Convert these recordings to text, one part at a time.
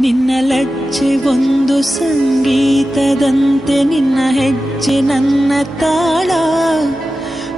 ನಿನ್ನ ಲಜ್ಜೆ ಒಂದು ಸಂಗೀತದಂತೆ ನಿನ್ನ ಹೆಜ್ಜೆ ನನ್ನ ತಾಳ.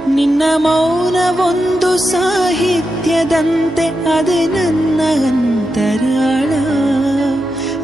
ನಿನ್ನ ಮೌನ ಒಂದು ಸಾಹಿತ್ಯದಂತೆ ಅದೇ ನನ್ನ ಅಂತರಾಳ.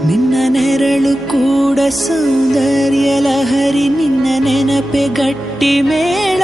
ನಿನ್ನ ನೆರಳು ಕೂಡ ಸೌಂದರ್ಯ ಲಹರಿ, ನಿನ್ನ ನೆನಪೆ ಗಟ್ಟಿ ಮೇಳ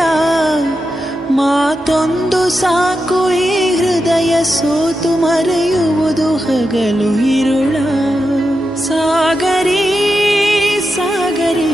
ಮಾತೊಂದು ಸಾಕು ಈ ಸೋತು ಮರೆಯುವುದು ಹಗಲು ಇರುಳ. ಸಾಗರಿ ಸಾಗರಿ,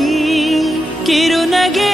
ಕಿರುನಗೆ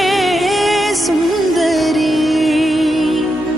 ಸುಂದರಿ.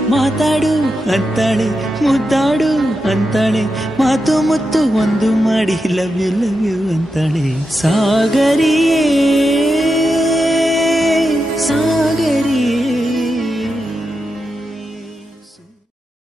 ಮಾತಾಡು ಅಂತಾಳೆ ಮುದ್ದಾಡು ಅಂತಾಳೆ ಮಾತು ಮುತ್ತು ಒಂದು ಮಾಡಿ ಲವ್ ಯು ಲವ್ ಯು ಅಂತಾಳೆ ಸಾಗರಿಯೇ